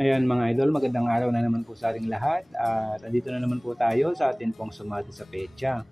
Ayan mga idol, magandang araw na naman po sa ating lahat at andito na naman po tayo sa atin pong sumada sa pecha.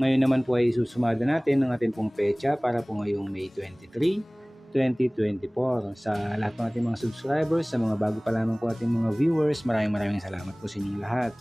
Ngayon naman po ay susumada natin ang ating pong pecha para po ngayong May 23, 2024. Sa lahat ng ating mga subscribers, sa mga bago pa lamang po ating mga viewers, maraming maraming salamat po sa inyong lahat.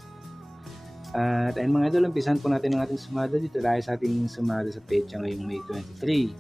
At ayun mga idol, umpisahan po natin ang ating sumada dito dahil sa ating sumada sa pecha ngayong May 23.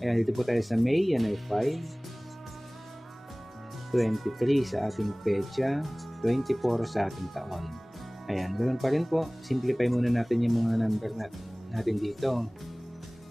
Ayan, dito po tayo sa May, yan ay 5, 23 sa ating pecha, 24 sa ating taon. Ayan, ganoon pa rin po. Simplify muna natin yung mga number natin, dito.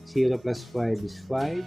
0 plus 5 is 5,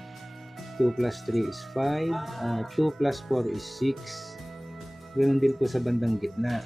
2 plus 3 is 5, uh, 2 plus 4 is 6. Ganoon din po sa bandang gitna.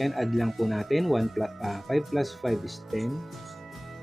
Yan, add lang po natin. 1 plus, uh, 5 plus 5 is 10,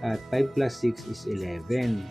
at 5 plus 6 is 11.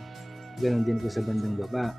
Ganoon din po sa bandang baba.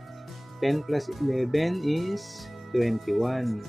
10 plus 11 is 21.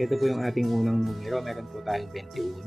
Ito po yung ating unang numero. Meron po tayong 21.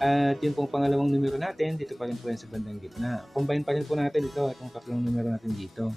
At yung pong pangalawang numero natin, dito pa rin po yan sa bandang gitna. Combine pa rin po natin ito, itong tatlong numero natin dito.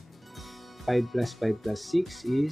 5 plus 5 plus 6 is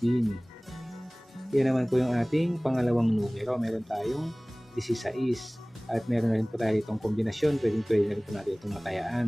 16. Yan naman po yung ating pangalawang numero. Meron tayong 16. At meron na rin po tayo itong kombinasyon. Pwede, pwede na rin po natin itong matayaan.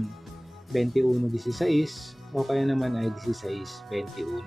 21-16 o kaya naman ay 16-21.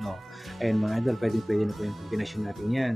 Ayan mga idol, pwede, pwede na po yung kombinasyon natin yan.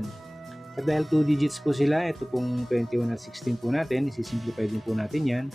At dahil 2 digits po sila, ito pong 21 at 16 po natin, isisimplify din po natin yan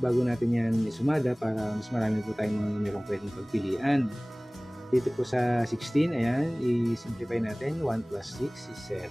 bago natin yan isumada para mas marami po tayong mga numerong pwedeng pagpilian. Dito po sa 16, ayan, i-simplify natin. 1 plus 6 is 7.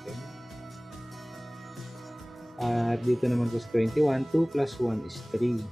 At dito naman po sa 21, 2 plus 1 is 3.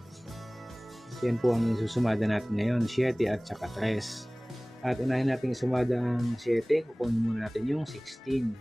Yan po ang susumada natin ngayon, 7 at saka 3. At unahin natin sumada ang 7, kukunin muna natin yung 16.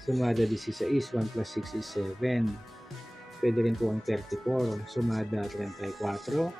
Sumada 16, 1 plus 6 is 7. Pwede rin po ang 34. Sumada 34.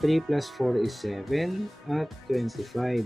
3 plus 4 is 7 at 25.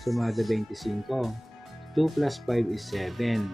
Sumada 25. 2 plus 5 is 7.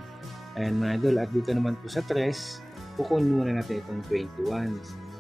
Ayan mga idol. At dito naman po sa 3, kukunin muna natin itong 21.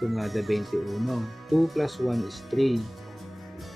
Sumada 21. 2 plus 1 is 3.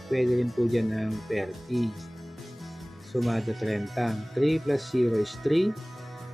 Pwede rin po dyan ang 30. Sumada 30. 3 plus 0 is 3.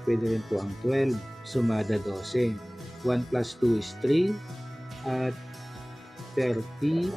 Pwede rin po ang 12. Sumada 12. 1 plus 2 is 3. At 39.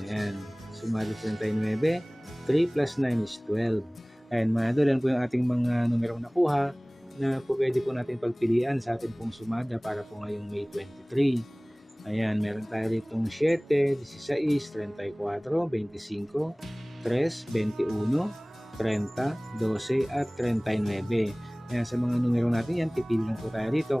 Ayan. Sumada 39. 3 plus 9 is 12. Ayan mga yan po yung ating mga numerong nakuha na po pwede po natin pagpilian sa ating pong sumada para po ngayong May 23. Ayan, meron tayo ditong 7, 16, 34, 25, 3, 21, 30, 12, at 39. Ayan, sa mga numero natin yan, pipili lang po tayo dito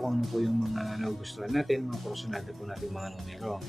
kung ano po yung mga nagugustuhan natin, mga kursunada po natin mga numero.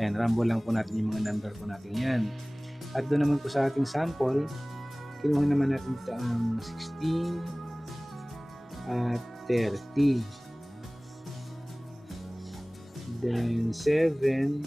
Ayan, rumble lang po natin yung mga number po natin yan. At doon naman po sa ating sample, kinuha naman natin ito ang 16 at 30. Then 7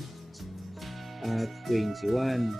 at 21.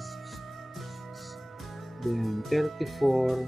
Then 34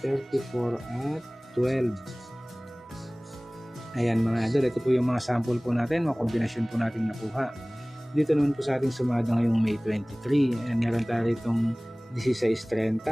34 at 12. Ayan mga idol, ito po yung mga sample po natin, mga kombinasyon po natin nakuha. Dito naman po sa ating sumada ngayong May 23. Ayan, meron tayo itong 16.30,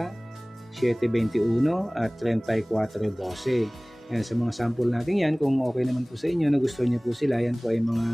7.21 at 34.12. Ayan, sa mga sample natin yan, kung okay naman po sa inyo, na gusto niyo po sila, yan po ay mga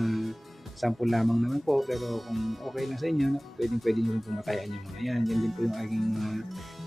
sample lamang naman po. Pero kung okay lang sa inyo, pwedeng pwede nyo rin po matayaan yung mga yan. Yan din po yung aking uh,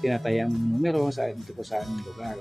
tinatayang numero sa dito po sa aming lugar.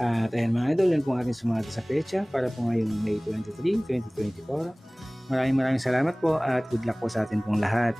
At ayan mga idol, yan po ang ating sumada sa pecha para po ngayong May 23, 2024. Maraming maraming salamat po at good luck po sa atin pong lahat.